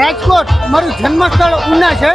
રાજકોટ. મારું જન્મસ્થળ ઉના છે.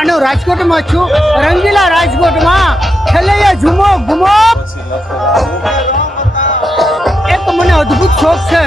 અને હું રાજકોટમાં છું. રંગીલા રાજકોટમાં ખેલૈયા ઝુમો ઘુમો. એક મને અદ્ભુત શોખ છે.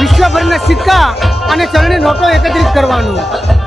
વિશ્વભરના સિક્કા અને ચલણી નોટો એકત્રિત કરવાનું.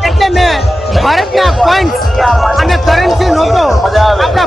એટલે મેં ભારતના કોઇન્સ અને કરન્સી નોટો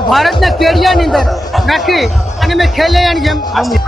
ભારતના કેડિયાની અંદર નાખી અને મેં ખેલૈયાની જેમ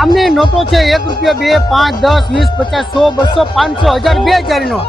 અમને નોટો છે એક રૂપિયા બે, પાંચ, દસ, વીસ, પચાસ, સો, બસો, પાંચસો, હજાર, બે હજારનો.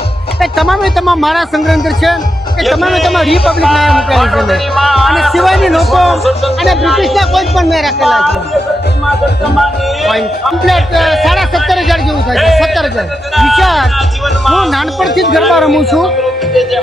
એ તમામે તમામ મારા સંગ્રહ અંદર છે. એ તમામે તમામ રિપબ્લિકના એ મૂકેલી છે અને સિવાયની નોટો અને બ્રિટિશના કોઈ પણ મેં રાખેલા છે. કમ્પ્લેટ સાડા સત્તર હજાર જેવું થાય છે, સત્તર હજાર. વિચાર જ ગરબા રમું છું.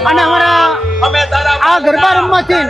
અને અમારા આ ગરબા રમવાથી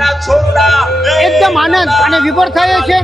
એકદમ આનંદ અને વિભોર થાય છે.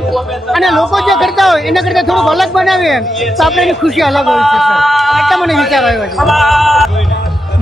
અને લોકો જે કરતા હોય, એના કરતા થોડુંક અલગ બનાવીએ તો આપણે એની ખુશી અલગ હોય છે એટલા મને વિચાર આવ્યો છે.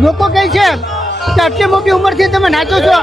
લોકો કહે છે કે આટલી મોટી ઉંમરથી તમે નાચો છો.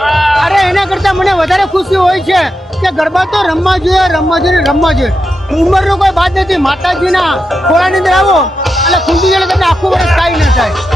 અરે, એના કરતાં મને વધારે ખુશી હોય છે કે ગરબા તો રમવા જોઈએ રમવા જોઈએ રમવા જોઈએ. ઉંમરનો કોઈ બાદ નથી. માતાજીના ખોળાની અંદર આવો. એટલે ખુશી એટલે તમને આખું વર્ષ કાંઈ ન થાય.